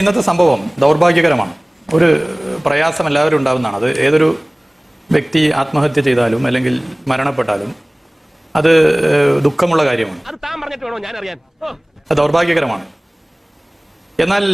ഇന്നത്തെ സംഭവം ദൗർഭാഗ്യകരമാണ്. ഒരു പ്രയാസം എല്ലാവരും ഉണ്ടാകുന്നതാണ് അത് ഏതൊരു വ്യക്തി ആത്മഹത്യ ചെയ്താലും അല്ലെങ്കിൽ മരണപ്പെട്ടാലും അത് ദുഃഖമുള്ള കാര്യമാണ്. അത് താൻ പറഞ്ഞിട്ട് വേണോ ഞാൻ അറിയാൻ അത് ദൗർഭാഗ്യകരമാണ്. എന്നാൽ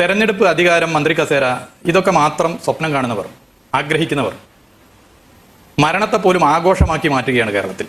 തെരഞ്ഞെടുപ്പ് അധികാരം മന്ത്രി കസേര ഇതൊക്കെ മാത്രം സ്വപ്നം കാണുന്നവർ ആഗ്രഹിക്കുന്നവർ മരണത്തെ പോലും ആഘോഷമാക്കി മാറ്റുകയാണ് കേരളത്തിൽ.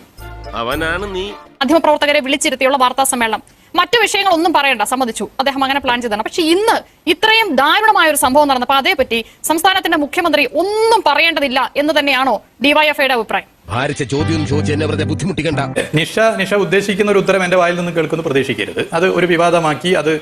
അവനാണ് നീ. മാധ്യമപ്രവർത്തകരെ വിളിച്ചിരുത്തിയുള്ള വാർത്താ സമ്മേളനം. മറ്റു വിഷയങ്ങളൊന്നും പറയണ്ട സമ്മതിച്ചു. അദ്ദേഹം അങ്ങനെ പ്ലാൻ ചെയ്തതാണ്. പക്ഷെ ഇന്ന് ഇത്രയും ദാരുണമായ ഒരു സംഭവം നടന്നപ്പോൾ അതേപറ്റി സംസ്ഥാനത്തിന്റെ മുഖ്യമന്ത്രി ഒന്നും പറയേണ്ടതില്ല എന്ന് തന്നെയാണോ ഡിവൈഎഫ്ഐയുടെ അഭിപ്രായം? ഭാരിച്ച ചോദ്യം ചോദിച്ച് എന്നെ വെറുതെ ബുദ്ധിമുട്ടിക്കണ്ട. നിഷ നിഷ ഉദ്ദേശിക്കുന്ന ഒരു ഉത്തരം എന്റെ വായിൽ നിന്ന് കേൾക്കുന്നു പ്രതീക്ഷിക്കരുത്. അത് ഒരു വിവാദമാക്കി അത്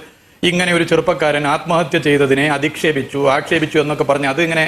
ഇങ്ങനെ ഒരു ചെറുപ്പക്കാരൻ ആത്മഹത്യ ചെയ്തതിനെ അധിക്ഷേപിച്ചു ആക്ഷേപിച്ചു എന്നൊക്കെ പറഞ്ഞ് അത് ഇങ്ങനെ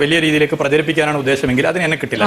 വലിയ രീതിയിലേക്ക് പ്രചരിപ്പിക്കാനാണ് ഉദ്ദേശമെങ്കിൽ അതിന് എന്നെ കിട്ടില്ല.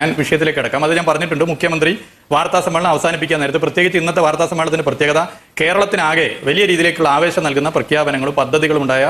ഞാൻ വിഷയത്തിലേക്ക് കിടക്കാം. അത് ഞാൻ പറഞ്ഞിട്ടുണ്ട്. മുഖ്യമന്ത്രി വാർത്താ സമ്മേളനം അവസാനിപ്പിക്കാൻ നേരത്തെ പ്രത്യേകിച്ച് ഇന്നത്തെ വാർത്താ സമ്മേളനത്തിന്റെ പ്രത്യേകത കേരളത്തിനാകെ വലിയ രീതിയിലേക്കുള്ള ആവേശം നൽകുന്ന പ്രഖ്യാപനങ്ങളും പദ്ധതികളും ഉണ്ടായ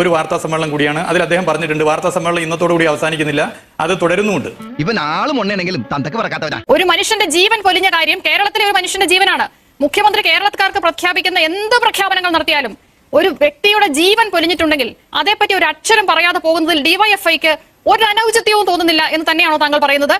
ഒരു വാർത്താ സമ്മേളനം കൂടിയാണ്. അതിൽ അദ്ദേഹം പറഞ്ഞിട്ടുണ്ട് വാർത്താ സമ്മേളനം ഇന്നത്തോടു കൂടി അവസാനിക്കുന്നില്ല. അത് തുടരുന്നുണ്ട് ഇവൻ ആളും ഉണ്ണയാണെങ്കിലും തന്തക്ക് പറക്കാത്തവനാ. ഒരു മനുഷ്യന്റെ ജീവൻ പൊലിഞ്ഞ കാര്യം കേരളത്തിലെ ഒരു മനുഷ്യന്റെ ജീവനാണ്. മുഖ്യമന്ത്രി കേരളക്കാർക്ക് പ്രഖ്യാപിക്കുന്ന എന്ത് പ്രഖ്യാപനങ്ങൾ നടത്തിയാലും ഒരു വ്യക്തിയുടെ ജീവൻ പൊലിഞ്ഞിട്ടുണ്ടെങ്കിൽ അതേപ്പറ്റി ഒരു അക്ഷരം പറയാതെ പോകുന്നതിൽ ഡിവൈഎഫ്ഐക്ക് ഒരു അനൗചിത്യവും തോന്നുന്നില്ല എന്ന് തന്നെയാണോ താങ്കൾ പറയുന്നത്?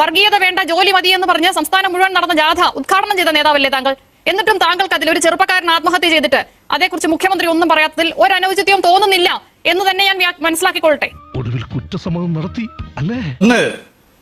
വർഗീയത വേണ്ട ജോലി മതി എന്ന് പറഞ്ഞ് സംസ്ഥാനം മുഴുവൻ നടന്ന ജാഥ ഉദ്ഘാടനം ചെയ്ത നേതാവല്ലേ താങ്കൾ? എന്നിട്ടും താങ്കൾക്ക് അതിൽ ഒരു ചെറുപ്പക്കാരൻ ആത്മഹത്യ ചെയ്തിട്ട് അതേക്കുറിച്ച് മുഖ്യമന്ത്രി ഒന്നും പറയാത്തതിൽ ഒരു അനൗചിത്യവും തോന്നുന്നില്ല എന്ന് തന്നെ ഞാൻ മനസ്സിലാക്കിക്കൊള്ളട്ടെ. ഒടുവിൽ കുറ്റസമ്മതം നടത്തി അല്ലേ?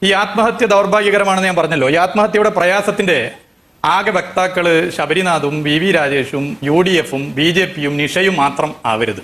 ഈ ആത്മഹത്യ ദൗർഭാഗ്യകരമാണെന്ന് ഞാൻ പറഞ്ഞല്ലോ. ഈ ആത്മഹത്യയുടെ പ്രയാസത്തിന്റെ ആകെ വക്താക്കൾ ശബരിനാഥും വി വി രാജേഷും യു ഡി എഫും ബി ജെ പിയും നിഷയും മാത്രം ആവരുത്.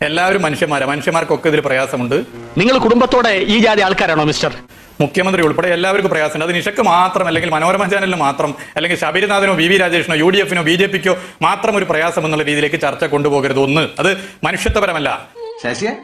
എല്ലാവരും മനുഷ്യന്മാരാണ് മനുഷ്യന്മാർക്കൊക്കെ ഇതിൽ പ്രയാസമുണ്ട്. നിങ്ങൾ കുടുംബത്തോടെ ഈ ജാതി ആൾക്കാരാണോ മിസ്റ്റർ? മുഖ്യമന്ത്രി ഉൾപ്പെടെ എല്ലാവർക്കും പ്രയാസമുണ്ട്. അത് നിഷയ്ക്ക് മാത്രം അല്ലെങ്കിൽ മനോരമ ചാനലിന് മാത്രം അല്ലെങ്കിൽ ശബരിനാഥനോ വി വി രാജേഷിനോ യു ഡി എഫിനോ ബി ജെ പിക്കോ മാത്രം ഒരു പ്രയാസം എന്നുള്ള രീതിയിലേക്ക് ചർച്ച കൊണ്ടുപോകരുത്. ഒന്ന് അത് മനുഷ്യത്വപരമല്ല. ശശിയെ?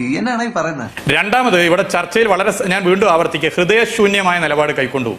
ഈ എന്നാണ് പറയുന്നത്? രണ്ടാമത് ഇവിടെ ചർച്ചയിൽ വളരെ ഞാൻ വീണ്ടും ആവർത്തിക്കുക ഹൃദയശൂന്യമായ നിലപാട് കൈക്കൊണ്ടു.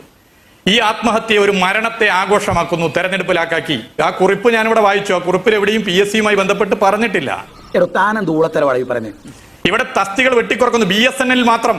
ഈ ആത്മഹത്യ ഒരു മരണത്തെ ആഘോഷമാക്കുന്നു തെരഞ്ഞെടുപ്പിലാക്കി ആ കുറിപ്പ് ഞാനിവിടെ വായിച്ചു. ആ കുറിപ്പിൽ എവിടെയും പി എസ് സിയുമായി ബന്ധപ്പെട്ട് പറഞ്ഞിട്ടില്ല. ഇവിടെ തസ്തികൾ വെട്ടിക്കുറക്കുന്നു. ബി എസ് എൻ എൽ മാത്രം.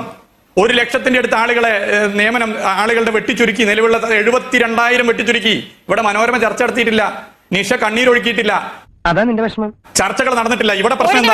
ഒരു ലക്ഷത്തിന്റെ അടുത്ത് ആളുകളെ നിയമനം ആളുകളുടെ വെട്ടിച്ചുരുക്കി. നിലവിലുള്ള എഴുപത്തിരണ്ടായിരം വെട്ടിച്ചുരുക്കി. ഇവിടെ മനോരമ ചർച്ച നടത്തിയിട്ടില്ല. നിഷ കണ്ണീരൊഴുക്കിയിട്ടില്ല അതാ നിന്റെ വിഷമം. ചർച്ചകൾ നടന്നിട്ടില്ല. ഇവിടെ പ്രശ്നം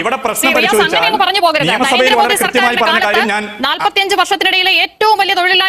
ഇവിടെ പ്രശ്നം പോകരുത്. നിയമസഭയിൽ വളരെ കൃത്യമായി പറഞ്ഞ കാര്യം ഞാൻ നാൽപ്പത്തിയഞ്ച് വർഷത്തിനിടയിലെ ഏറ്റവും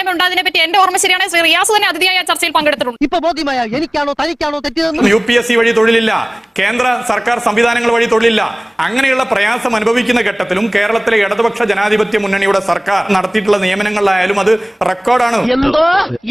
വലിയ അതിനെപ്പറ്റി പറ്റി എന്റെ ഓർമ്മ ശരിയാണെങ്കിൽ ശ്രീ റിയാസ് തന്നെ അതിഥിയായ ചർച്ചയിൽ പങ്കെടുത്തിട്ടുണ്ട്. ഇപ്പൊ ബോധ്യമായ? എനിക്കാണോ തനിക്കാണോ തെറ്റിയതെന്ന്? യു പി എസ് സി വഴി തൊഴിലില്ല. കേന്ദ്ര സർക്കാർ സംവിധാനങ്ങൾ വഴി തൊഴിലില്ല. അങ്ങനെയുള്ള പ്രയാസം അനുഭവിക്കുന്ന ഘട്ടത്തിലും കേരളത്തിലെ ഇടതുപക്ഷ ജനാധിപത്യ മുന്നണിയുടെ സർക്കാർ നടത്തിയിട്ടുള്ള നിയമനങ്ങളിലായാലും അത് റെക്കോർഡാണ്. എന്തോ?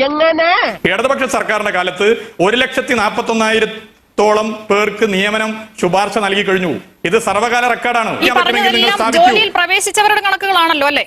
എങ്ങനെ? ഇടതുപക്ഷ സർക്കാരിന്റെ കാലത്ത് ഒരു ലക്ഷത്തി നാൽപ്പത്തി ഒന്നായിരത്തോളം പേർക്ക് നിയമനം ശുപാർശ നൽകി കഴിഞ്ഞു. ഇത് സർവകാല റെക്കോർഡാണ്. ഈ ചെയ്യാൻ നിങ്ങൾ പറഞ്ഞതെല്ലാം ജോലിയിൽ പ്രവേശിച്ചവരുടെ കണക്കുകളാണല്ലോ അല്ലേ?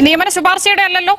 നിയമന ശുപാർശയുടെ അല്ലല്ലോ?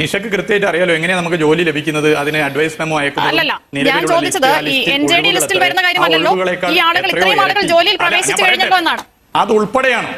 നിഷക്ക് കൃത്യമായിട്ട് അറിയാലോ എങ്ങനെയാ നമുക്ക് ജോലി ലഭിക്കുന്നത്? അതിന് അഡ്വൈസ് മെമ്മോ അയക്കുന്നത് അല്ലല്ല ഞാൻ ചോദിച്ചത് ഈ എൻ ജെ ഡി ലിസ്റ്റിൽ വരുന്ന കാര്യമല്ലല്ലോ. ഈ ആളുകൾ ഇത്രയും ആളുകൾ ജോലിയിൽ പ്രവേശിച്ചു. കഴിഞ്ഞല്ലോ എന്നാണ് അത് ഉൾപ്പെടെയാണ്?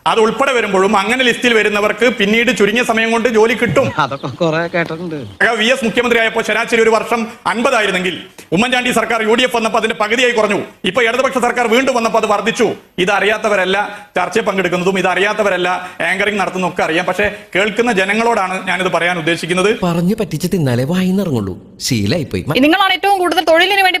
അത് ഉൾപ്പെടെ വരുമ്പോഴും അങ്ങനെ ലിസ്റ്റിൽ വരുന്നവർക്ക് പിന്നീട് ചുരുങ്ങിയ സമയം കൊണ്ട് ജോലി കിട്ടും. അതൊക്കെ കൊറേ കേട്ടിട്ടുണ്ട്. വി എസ് മുഖ്യമന്ത്രി ആയപ്പോൾ ശരാശരി ഒരു വർഷം അൻപതായിരുന്നെങ്കിൽ ഉമ്മൻചാണ്ടി സർക്കാർ യു ഡി എഫ് വന്നപ്പോൾ അതിന്റെ പകുതിയായി കുറഞ്ഞു. ഇപ്പൊ ഇടതുപക്ഷ സർക്കാർ വീണ്ടും വന്നപ്പോൾ അത് വർദ്ധിച്ചു. ഇത് അറിയാത്തവരല്ല ചർച്ചയിൽ പങ്കെടുക്കുന്നതും ഇത് അറിയാത്തവരല്ല ആങ്കറിംഗ് നടത്തുന്നതും ഒക്കെ അറിയാം. പക്ഷേ കേൾക്കുന്ന ജനങ്ങളോടാണ് ഞാനിത് പറയാൻ ഉദ്ദേശിക്കുന്നത്. പറഞ്ഞു പറ്റിച്ച് തിന്നാലേ വായിന്നിറങ്ങുള്ളൂ ശീലായിപ്പോയി. നിങ്ങളാണ് ഏറ്റവും കൂടുതൽ തൊഴിലിന് വേണ്ടി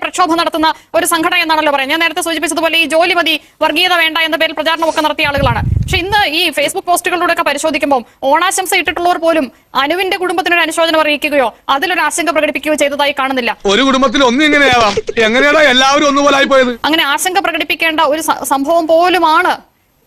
പ്രക്ഷോഭം നടത്തുന്ന ഒരു സംഘടന എന്നാണല്ലോ പറയുന്നത്. ഞാൻ നേരത്തെ സൂചിപ്പിച്ചതുപോലെ ഈ ജോലി മതി വർഗീയത വേണ്ട എന്ന പേരിൽ പ്രചാരണമൊക്കെ നടത്തിയ ആളുകളാണ്. പക്ഷെ ഇന്ന് ഈ ഫേസ്ബുക്ക് പോസ്റ്റുകളിലൂടെ ഒക്കെ പരിശോധിക്കുമ്പോൾ ഓണാശംസ ഇട്ടിട്ടുള്ളവർ പോലും അനുവിന്റെ കുടുംബത്തിന് ഒരു അനുശോചനം അറിയിക്കുകയോ അതിലൊരു ആശങ്ക പ്രകടിപ്പിക്കുകയോ ചെയ്തതായി കാണുന്നില്ല. ഒരു കുടുംബത്തിൽ ഒന്നും ഇങ്ങനെയാവാം എങ്ങനെയാടാ എല്ലാവരും ഒന്നുപോലെ പോയത് അങ്ങനെ ആശങ്ക പ്രകടിപ്പിക്കേണ്ട ഒരു സംഭവം പോലുമാണ്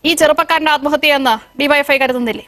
ഈ ചെറുപ്പക്കാരന്റെ ആത്മഹത്യ എന്ന് ഡിവൈഎഫ്ഐ കരുതുന്നില്ലേ?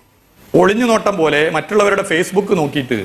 ഒളിഞ്ഞു നോട്ടം പോലെ മറ്റുള്ളവരുടെ ഫേസ്ബുക്ക് നോക്കിയിട്ട്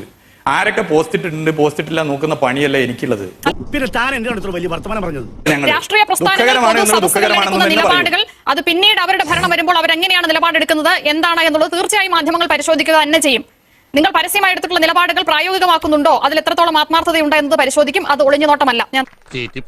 ആരൊക്കെ പോസ്റ്റ് ഇട്ടിട്ടുണ്ട് പോസ്റ്റ് ഇട്ടില്ല നോക്കുന്ന പണിയല്ല എനിക്കുള്ളത്. പിന്നെ താൻ എന്തിനാണ് വലിയ വർത്തമാനം പറഞ്ഞത്? രാഷ്ട്രീയ പ്രസ്ഥാനങ്ങൾ. നിലപാടുകൾ അത് പിന്നീട് അവരുടെ ഭരണം വരുമ്പോൾ അവരെങ്ങനെയാണ് നിലപാടെടുക്കുന്നത് എന്താണ് എന്നുള്ളത് തീർച്ചയായും മാധ്യമങ്ങൾ പരിശോധിക്കുക തന്നെ ചെയ്യും. നിങ്ങൾ പരസ്യമായി എടുത്തിട്ടുള്ള നിലപാടുകൾ പ്രായോഗികമാക്കുന്നുണ്ടോ? അതിൽ എത്രത്തോളം ആത്മാർത്ഥതയുണ്ട് എന്നത് പരിശോധിക്കും അത് ഒളിഞ്ഞു നോട്ടമല്ല. ഞാൻ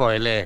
പോയല്ലേ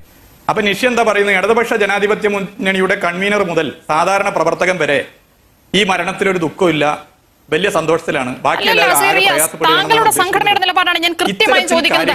അപ്പൊ നിഷി എന്താ പറയുന്നത്? ഇടതുപക്ഷ ജനാധിപത്യ മുന്നണിയുടെ കൺവീനർ മുതൽ സാധാരണ പ്രവർത്തകൻ വരെ ഈ മരണത്തിലൊരു ദുഃഖമില്ല വലിയ സന്തോഷത്തിലാണ്. ബാക്കി താങ്കളുടെ സംഘടനയുടെ നിലപാടാണ് ഞാൻ കൃത്യമായി ചോദിക്കുന്നത്.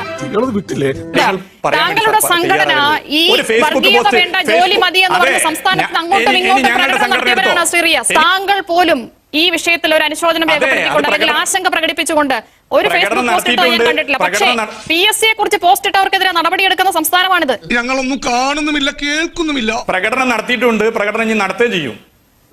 താങ്കളുടെ സംഘടന ഈ ഒരു ഫേസ്ബുക്ക് വർഗീയത പോസ്റ്റ് വേണ്ട ജോലി മതി എന്ന് പറഞ്ഞ സംസ്ഥാനത്ത് അങ്ങോട്ടും ഇങ്ങോട്ടും പ്രകടനം നടത്തിയവരാണ്? താങ്കൾ പോലും ഈ വിഷയത്തിൽ ഒരു അനുശോചനം രേഖപ്പെടുത്തിക്കൊണ്ട് അല്ലെങ്കിൽ ആശങ്ക പ്രകടിപ്പിച്ചുകൊണ്ട് ഒരു ഫേസ്ബുക്ക് പോസ്റ്റ് ഇട്ടോ ഞാൻ കണ്ടിട്ടില്ല. പക്ഷേ പി എസ് സിയെ കുറിച്ച് പോസ്റ്റ് ഇട്ടവർക്കെതിരെ നടപടിയെടുക്കുന്ന സംസ്ഥാനമാണിത്. ഞങ്ങളൊന്നും കാണുന്നുമില്ല കേൾക്കുന്നുമില്ല. പ്രകടനം നടത്തിയിട്ടുണ്ട്. പ്രകടനം ഇനി നടത്തുകയും ചെയ്യും.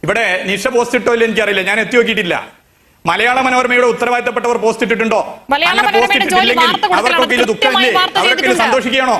ഇവിടെ നിഷ പോസ്റ്റ് ഇട്ടോ ഇല്ല എനിക്കറിയില്ല. ഞാൻ എത്തി നോക്കിയിട്ടില്ല. മലയാള മനോരമയുടെ ഉത്തരവാദിത്തപ്പെട്ടവർ പോസ്റ്റ് ഇട്ടിട്ടുണ്ടോ? മലയാള അങ്ങനെ പോസ്റ്റ് മനോരമയുടെ ജോലി ഇട്ടിട്ടില്ലെങ്കിൽ വാർത്ത കൊടുക്കലാണ്. അവർക്കൊക്കെ ഇത് ദുഃഖമില്ലേ വാർത്ത അവരൊക്കെ ഇത് സന്തോഷിക്കുകയാണോ?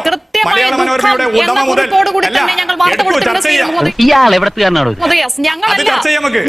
മലയാള മനോരമയുടെ ഉടമ മുതൽ ചർച്ച ചെയ്യാം.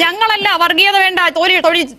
ഞങ്ങളല്ല വർഗീയത വേണ്ട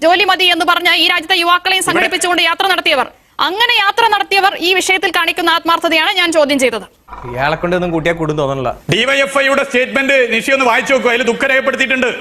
ജോലി മതി എന്ന് പറഞ്ഞ ഈ രാജ്യത്തെ യുവാക്കളെയും സംഘടിപ്പിച്ചുകൊണ്ട് യാത്ര നടത്തിയവർ. അങ്ങനെ യാത്ര നടത്തിയവർ ഈ വിഷയത്തിൽ കാണിക്കുന്ന ആത്മാർത്ഥതയാണ് ഞാൻ ചോദ്യം ചെയ്തത്. ഇയാളെ കൊണ്ട് ഒന്നും കൂട്ടിയാൽ കൂടും തോന്നണില്ല. ഡിവൈഎഫ്ഐയുടെ സ്റ്റേറ്റ്മെന്റ് നിഷി ഒന്ന് വായിച്ചു നോക്കുക അതിൽ ദുഃഖ രേഖപ്പെടുത്തിയിട്ടുണ്ട്.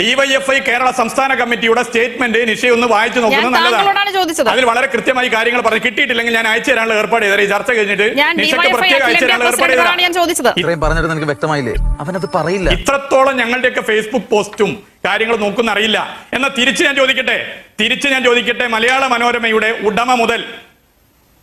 ഡിവൈഎഫ്ഐ കേരള സംസ്ഥാന കമ്മിറ്റിയുടെ സ്റ്റേറ്റ്മെന്റ് നിഷയ ഒന്ന് വായിച്ചു നോക്കുന്നത് നല്ലതാണ്. ചോദിച്ചത്. അതിൽ വളരെ കൃത്യമായി കാര്യങ്ങൾ പറഞ്ഞു. കിട്ടിയിട്ടില്ലെങ്കിൽ ഞാൻ അയച്ചു തരാനുള്ള ഏർപ്പാട് ചെയ്തത് ഈ ചർച്ച കഴിഞ്ഞിട്ട് ഞാൻ നിഷയ്ക്ക് ഡിവൈഎഫ്ഐ പ്രത്യേകം അയച്ചു തരാനുള്ള ഏർപ്പാട് ഞാൻ ചോദിച്ചത്. ഇത്രയും പറഞ്ഞിട്ട് നിനക്ക് വ്യക്തമായില്ലേ? അവനത് പറയില്ല. ഇത്രത്തോളം ഞങ്ങളുടെയൊക്കെ ഫേസ്ബുക്ക് പോസ്റ്റും കാര്യങ്ങൾ നോക്കുന്ന അറിയില്ല. എന്നാൽ തിരിച്ച് ഞാൻ ചോദിക്കട്ടെ? തിരിച്ച് ഞാൻ ചോദിക്കട്ടെ? മലയാള മനോരമയുടെ ഉടമ മുതൽ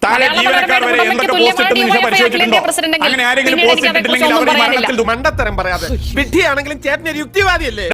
താഴെ ജീവനക്കാർ വരെ മനോരമയുടെ എന്തൊക്കെ ഉടമയ്ക്ക് പോസ്റ്റ് ഇട്ടെന്ന് നിഷ പരിശോധിച്ചിട്ടുണ്ടോ? അങ്ങനെ ആരെങ്കിലും പോസ്റ്റ് ഇട്ടിട്ടില്ലെങ്കിൽ അവർ മരണത്തിൽ മണ്ടത്തരം പറയാതെ. വിഡ്ഢിയാണെങ്കിലും ചേട്ടൻ ഒരു യുക്തിവാദിയല്ലേ?